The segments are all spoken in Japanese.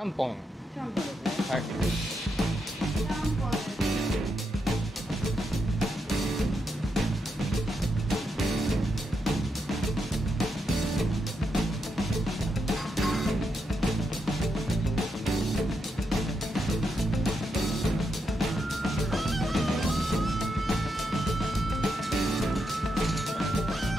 ちゃんぽん。ちゃんぽんですね。はい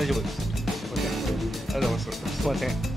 大丈夫です。すいませんありがとうございます。すいません